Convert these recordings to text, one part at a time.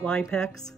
Why PECS.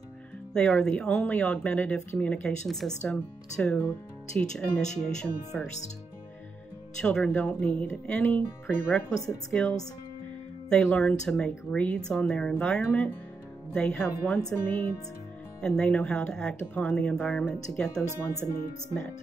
They are the only augmentative communication system to teach initiation first. Children don't need any prerequisite skills. They learn to make reads on their environment. They have wants and needs, and they know how to act upon the environment to get those wants and needs met.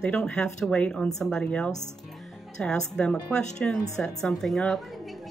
They don't have to wait on somebody else to ask them a question, set something up.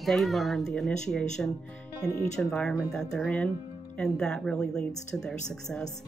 They learn the initiation in each environment that they're in, and that really leads to their success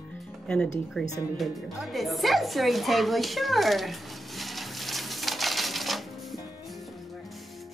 and a decrease in behavior. Oh, the sensory table, sure.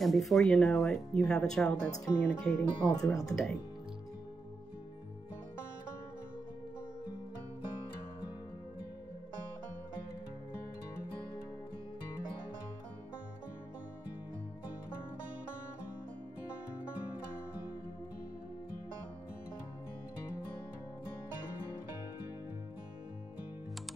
And before you know it, you have a child that's communicating all throughout the day.